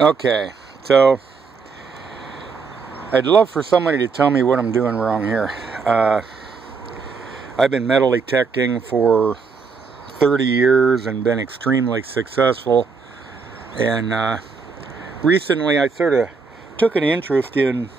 Okay, so I'd love for somebody to tell me what I'm doing wrong here. Uh, I've been metal detecting for 30 years and been extremely successful. And uh, recently I sort of took an interest in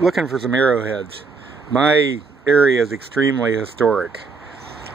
looking for some arrowheads. My area is extremely historic.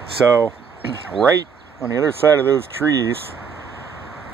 So right on the other side of those trees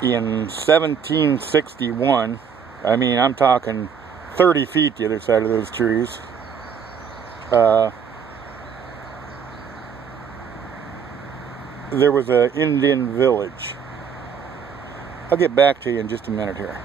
in 1761, I mean, I'm talking 30 feet the other side of those trees, uh, there was an Indian village. I'll get back to you in just a minute here.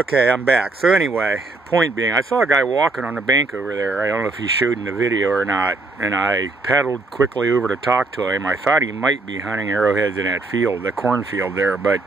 Okay, I'm back. So anyway, point being, I saw a guy walking on the bank over there. I don't know if he showed in the video or not. And I paddled quickly over to talk to him. I thought he might be hunting arrowheads in that field, the cornfield there. But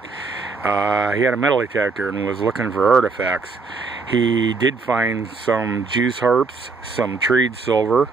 uh, he had a metal detector and was looking for artifacts. He did find some Jew's harps, some trade silver,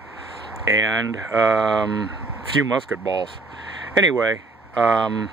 and um, a few musket balls. Anyway, um,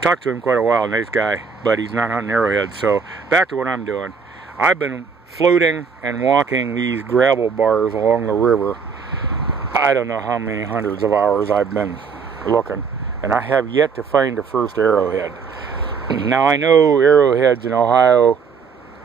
talked to him quite a while, nice guy, but he's not hunting arrowheads. So back to what I'm doing. I've been floating and walking these gravel bars along the river. I don't know how many hundreds of hours I've been looking, and I have yet to find the first arrowhead. Now I know arrowheads in Ohio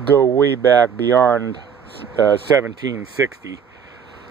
go way back beyond uh, 1760,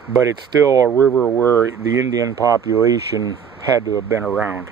but it's still a river where the Indian population had to have been around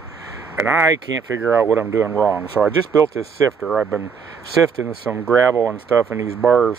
and I can't figure out what I'm doing wrong. So I just built this sifter. I've been sifting some gravel and stuff in these bars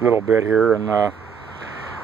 a little bit here, and uh,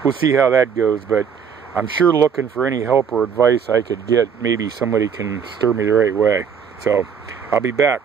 we'll see how that goes. But I'm sure looking for any help or advice I could get. Maybe somebody can steer me the right way. So I'll be back.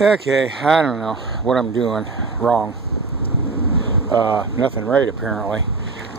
Okay, I don't know what I'm doing wrong. Uh, nothing right apparently.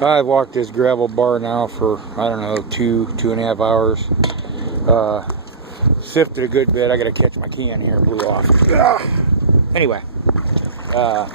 I've walked this gravel bar now for, I don't know, two, two and a half hours. Uh, sifted a good bit. I gotta catch my can here, blew off. Ugh. Anyway, uh,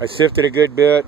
I sifted a good bit,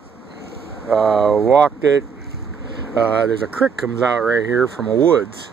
uh, walked it. Uh, there's a creek comes out right here from a woods.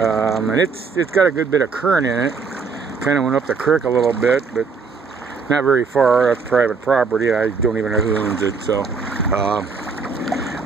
Um, and it's it's got a good bit of current in it. Kind of went up the creek a little bit, but not very far. That's private property. I don't even know who owns it. So, uh,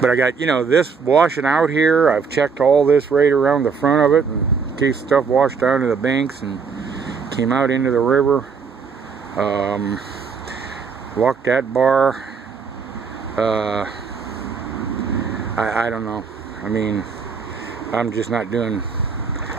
but I got, you know, this washing out here. I've checked all this right around the front of it in case stuff washed down to the banks and came out into the river. Um, walked that bar. Uh, I, I don't know. I mean, I'm just not doing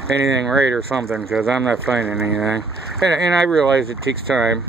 anything right or something because I'm not finding anything. And, and I realize it takes time.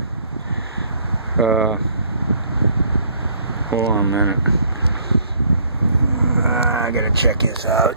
Uh, hold on a minute. I gotta check this out.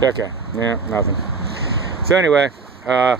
Okay, yeah, nothing. So anyway, uh,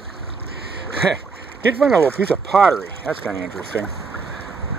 did find a little piece of pottery. That's kind of interesting.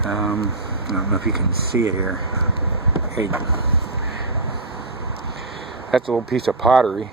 Um, I don't know if you can see it here. Hey, that's a little piece of pottery.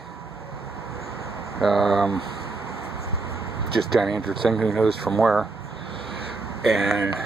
Um, just kind of interesting. Who knows from where? And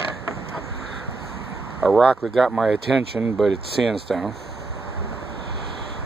a rock that got my attention, but it's sandstone.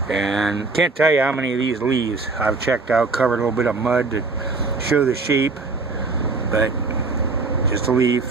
And can't tell you how many of these leaves I've checked out, covered a little bit of mud to show the shape, but just a leaf.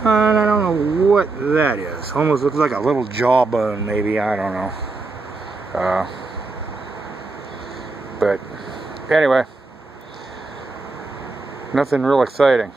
And I don't know what that is. Almost looks like a little jawbone, maybe. I don't know. Uh, but anyway, nothing real exciting.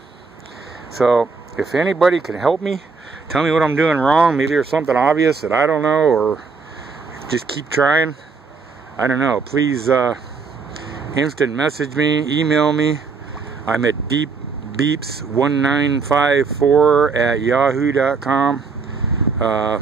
So if anybody can help me, tell me what I'm doing wrong. Maybe there's something obvious that I don't know, or just keep trying. I don't know. Please uh, instant message me, email me. I'm at deep beeps1954 at yahoo.com. Uh,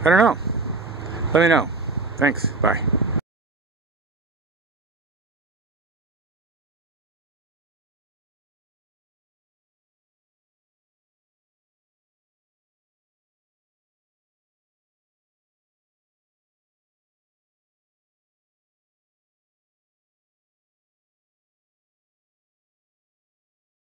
I don't know. Let me know. Thanks. Bye.